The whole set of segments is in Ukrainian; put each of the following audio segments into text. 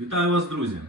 Вітаю вас, друзі!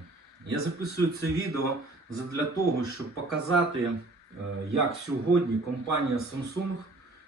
Я записую це відео для того, щоб показати, е, як сьогодні компанія Samsung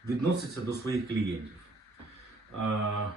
відноситься до своїх клієнтів. Е,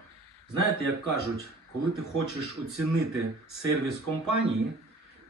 Знаєте, як кажуть, коли ти хочеш оцінити сервіс компанії,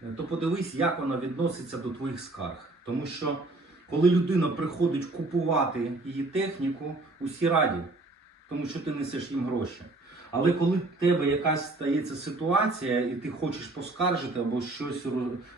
е, то подивись, як вона відноситься до твоїх скарг. Тому що коли людина приходить купувати її техніку, усі раді, тому що ти несеш їм гроші. Але коли в тебе якась стається ситуація, і ти хочеш поскаржити або щось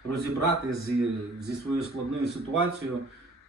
розібрати зі, зі своєю складною ситуацією,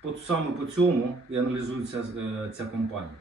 от саме по цьому і аналізується е, ця компанія.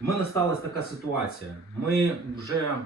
У мене сталася така ситуація. Ми вже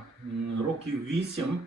років 8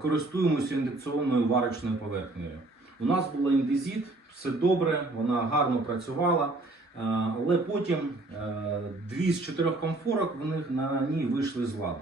користуємося індукційною варочною поверхнею. У нас була індезіт, все добре, вона гарно працювала. Е, Але потім е, дві з чотирьох комфорок вони на ній вийшли з ладу.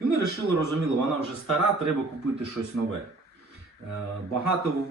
І ми вирішили, розуміли, вона вже стара, треба купити щось нове. Е, Багато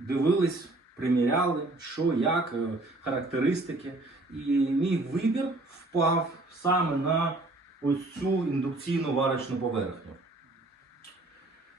дивились, приміряли, що, як, е, характеристики. І мій вибір впав саме на ось цю індукційну варочну поверхню.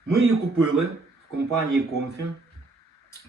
Ми її купили в компанії Comfy,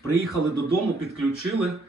приїхали додому, підключили.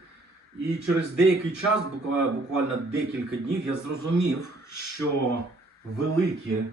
І через деякий час, буквально декілька днів, я зрозумів, що великі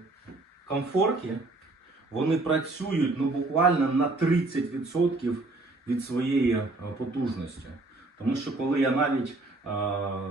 комфорки вони працюють ну, буквально на 30% від своєї е, потужності. Тому що коли я навіть е,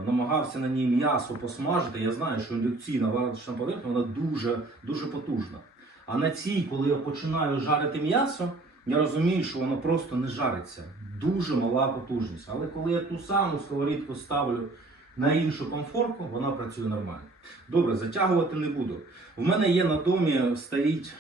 намагався на ній м'ясо посмажити, я знаю, що індукційна варочна поверхня вона дуже, дуже потужна. А на цій, коли я починаю жарити м'ясо, я розумію, що воно просто не жариться. Дуже мала потужність. Але коли я ту саму сковорідку ставлю на іншу комфорку, вона працює нормально. Добре, затягувати не буду. У мене є на домі стоїть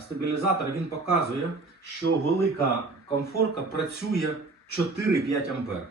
стабілізатор, він показує, що велика комфорка працює 4-5 ампер.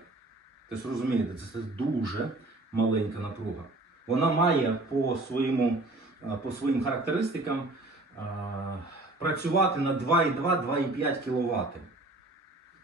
Тобто розумієте, це, дуже маленька напруга. Вона має по, своєму, по своїм характеристикам працювати на 2,2-2,5 кВт.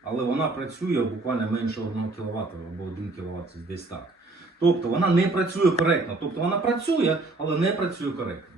Але вона працює буквально менше 1 кВт або 1 кВт, десь так. Тобто вона не працює коректно. Тобто вона працює, але не працює коректно.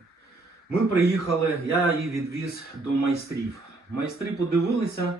Ми приїхали, я її відвіз до майстрів. Майстри подивилися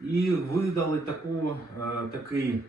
і видали таку, е, такий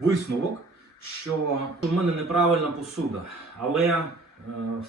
висновок, що у мене неправильна посуда. Але е,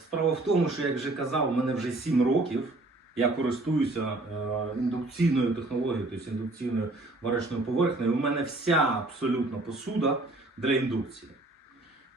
справа в тому, що, як вже казав, у мене вже 7 років. Я користуюся е, індукційною технологією, тобто індукційною варочною поверхнею. У мене вся абсолютно посуда для індукції.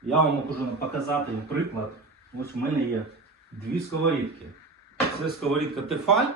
Я вам можу показати приклад. Ось у мене є дві сковорідки. Це сковорідка Tefal.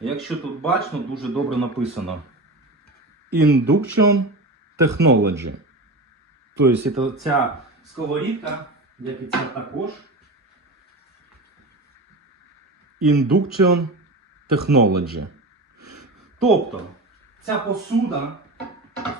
Якщо тут бачно, дуже добре написано Induction Technology. Тобто ця сковорідка, як і ця також. Induction Technology. Тобто, ця посуда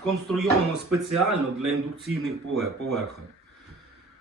сконструйована спеціально для індукційних пове- поверхонь.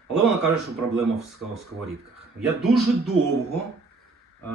Але вона каже, що проблема в ск- сковорідках. Я дуже довго е,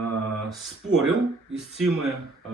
спорив із цими е,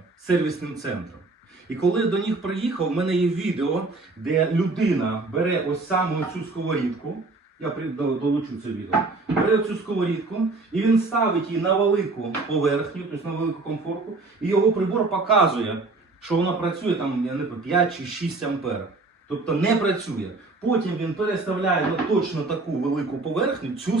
сервісним центром. І коли до них приїхав, в мене є відео, де людина бере ось саме цю сковорідку. Я долучу це відео. Бере цю сковорідку, і він ставить її на велику поверхню, тобто на велику комфорку, і його прибор показує, що вона працює там я не 5 чи 6 ампер. Тобто не працює. Потім він переставляє на точно таку велику поверхню, цю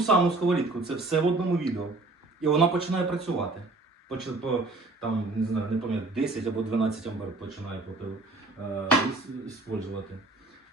саму сковорідку. Це все в одному відео. І вона починає працювати. Поч- по, там, не знаю, не пам'ятаю, 10 або 12 ампер починає поти- е,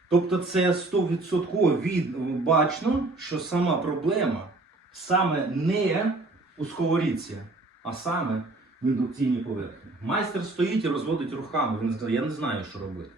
Тобто це 100% від, бачно, що сама проблема саме не у сковорідці, а саме в індукційній поверхні. Майстер стоїть і розводить руками. Він сказав, я не знаю, що робити.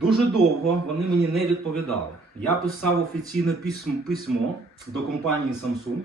Дуже довго вони мені не відповідали. Я писав офіційне письмо, письмо до компанії Samsung,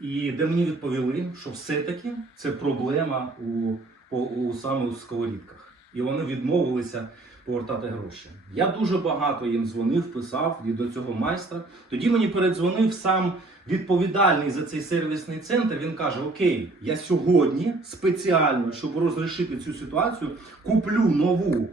і де мені відповіли, що все-таки це проблема у, по, у, саме у сковорідках. І вони відмовилися повертати гроші. Я дуже багато їм дзвонив, писав і до цього майстра. Тоді мені передзвонив сам відповідальний за цей сервісний центр. Він каже: Окей, я сьогодні спеціально, щоб розрішити цю ситуацію, куплю нову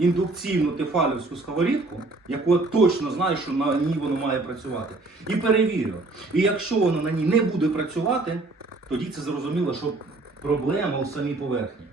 індукційну тефалівську сковорідку, яку я точно знаю, що на ній воно має працювати, і перевірю. І якщо воно на ній не буде працювати, тоді це зрозуміло, що проблема у самій поверхні.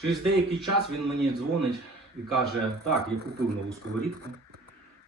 Через деякий час він мені дзвонить і каже: так, я купив нову сковорідку.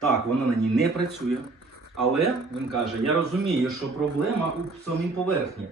Так, вона на ній не працює. Але він каже: я розумію, що проблема у самій поверхні.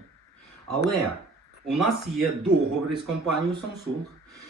Але у нас є договір із компанією Samsung,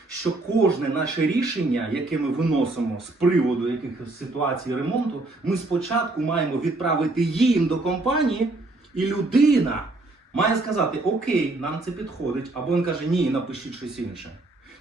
що кожне наше рішення, яке ми виносимо з приводу якихось ситуацій ремонту, ми спочатку маємо відправити їм до компанії, і людина має сказати: Окей, нам це підходить. Або він каже, ні, напишіть щось інше.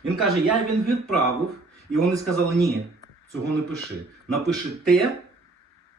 Він каже, я він відправив, і вони сказали, ні, цього не пиши. Напиши те,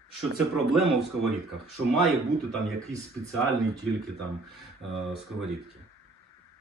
що це проблема у сковорідках, що має бути там якийсь спеціальний тільки там е, сковорідки.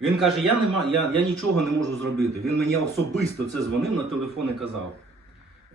Він каже: я, не я, я нічого не можу зробити. Він мені особисто це дзвонив на телефон і казав.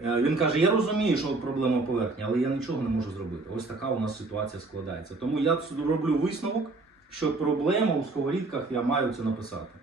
Е, Він каже: Я розумію, що проблема поверхні, але я нічого не можу зробити. Ось така у нас ситуація складається. Тому я роблю висновок, що проблема у сковорідках я маю це написати.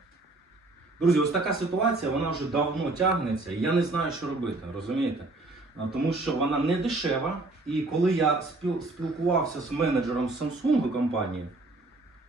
Друзі, ось така ситуація, вона вже давно тягнеться, і я не знаю, що робити, розумієте? Тому що вона не дешева. І коли я спілкувався з менеджером Samsung компанії,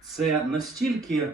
це настільки,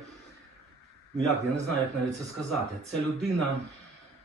ну як, я не знаю, як навіть це сказати. Ця людина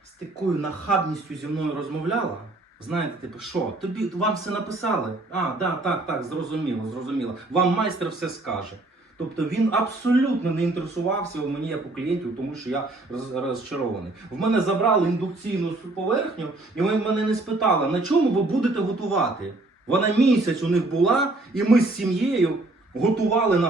з такою нахабністю зі мною розмовляла. Знаєте, типу, що, тобі вам все написали? А, да, так, так, зрозуміло, зрозуміло. Вам майстер все скаже. Тобто він абсолютно не інтересувався у мені як у клієнтів, тому що я роз- розчарований. В мене забрали індукційну поверхню, і вони мене не спитали, на чому ви будете готувати. Вона місяць у них була, і ми з сім'єю готували на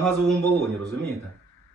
газовому балоні, розумієте?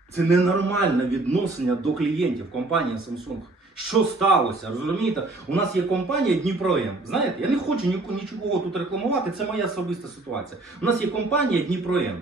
Це ненормальне відношення до клієнтів компанії Samsung. Що сталося? Розумієте? У нас є компанія Дніпром. Знаєте, я не хочу нічого тут рекламувати, це моя особиста ситуація. У нас є компанія Дніпром.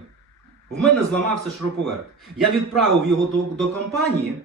В мене зламався шуруповерт. Я відправив його до, до компанії.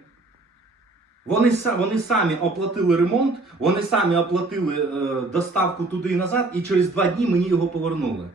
Вони, вони самі оплатили ремонт, вони самі оплатили е, доставку туди і назад, і через два дні мені його повернули.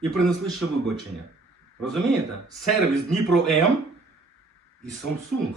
І принесли ще вибачення. Розумієте? Сервіс Дніпро М і Samsung.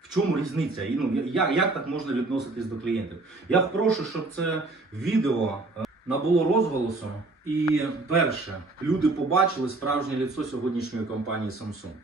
В чому різниця? І, ну, я, як так можна відноситись до клієнтів? Я прошу, щоб це відео е, набуло розголосу. І перше, люди побачили справжнє ліцо сьогоднішньої компанії Samsung.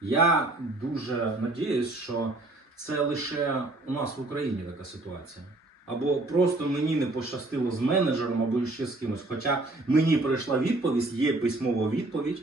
Я дуже надіюсь, що це лише у нас в Україні така ситуація. Або просто мені не пощастило з менеджером, або ще з кимось. Хоча мені прийшла відповідь, є письмова відповідь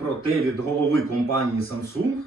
про те від голови компанії Samsung,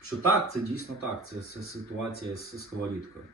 що так, це дійсно так, це, це ситуація з сковорідкою.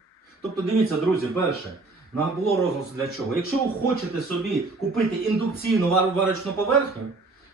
Тобто, дивіться, друзі, перше, нам було розголос для чого. Якщо ви хочете собі купити індукційну варочну поверхню,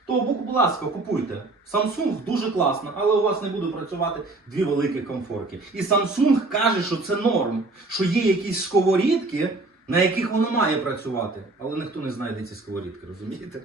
то, будь ласка, купуйте. Samsung дуже класно, але у вас не буде працювати дві великі комфорки. І Samsung каже, що це норм, що є якісь сковорідки, на яких воно має працювати. Але ніхто не знайде ці сковорідки, розумієте?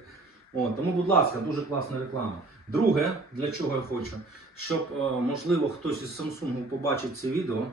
О, тому, будь ласка, дуже класна реклама. Друге, для чого я хочу, щоб, е, можливо, хтось із Samsung побачить це відео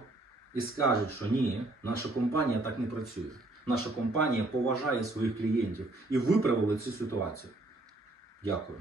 і скаже, що ні, наша компанія так не працює. Наша компанія поважає своїх клієнтів і виправили цю ситуацію. Дякую.